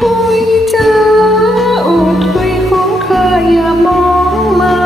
ทุยจ้าโอ้ทุยของข้าอย่ามองมา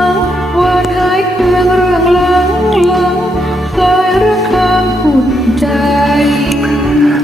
ว่าหายเครื่องเรื่องลังหลังกลายระคางขุดใจ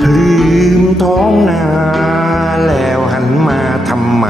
ลืมท้องนาแล้วหันมาทำไม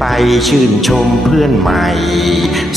ไปชื่นชมเพื่อนใหม่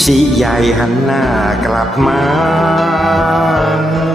สิใหญ่หันหน้ากลับมา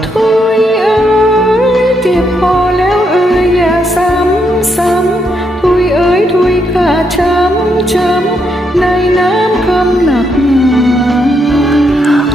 ทุยเอ้ยเจ็บพอแล้วเอ้ ช้ำในน้ำคำหนัก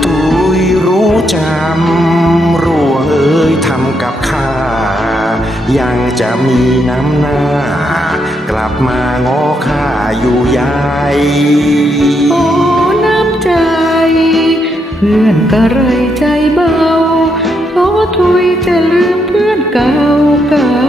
ตุยรู้จำร่วเอ้ยทำกับข้า ยังจะมีน้ำหน้า กลับมาง้อข้าอยู่ใหญ่โอ้น้ำใจ เพื่อนกระไรใจเบาโอ้ทุยจะลืมเพื่อนเก่าเก่า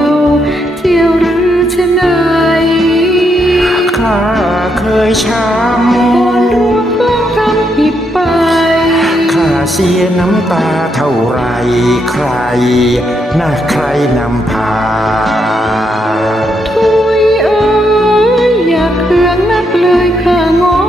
ช้ก่อนร่วงเพื่อนทำผิดไปข้าเสียน้ำตาเท่าไรใครน่าใครนำพาทุยเอ้ยอย่าเคืองนักเลยข้างอ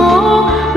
งอ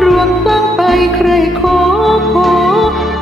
รวงตั้งไปใครขอขอ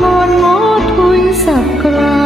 งอนงอทุยสักครา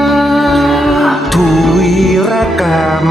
ทุยระกรรม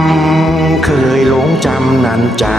เคยหลงจำนันจา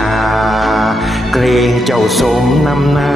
เกรงเจ้าสมนำหน้า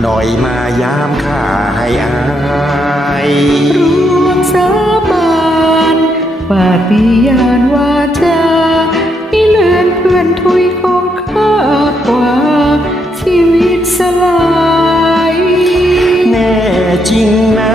หน่อยมายามข้าให้อายรวมสาบานปาฏิญาณวาจามีเลือนเพื่อนทุยของข้ากว่า ชีวิตสลายแน่จริงนะ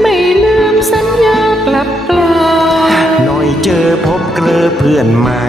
ไม่ลืมสัญญากลับกลายหน่อยเจอพบเกลอเพื่อนใหม่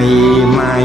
ใหม่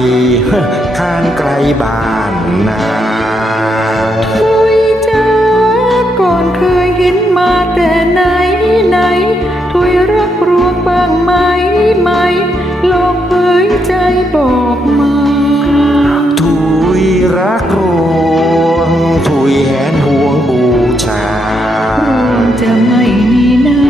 เฮ้อข้างไกลบ้า นนาทุ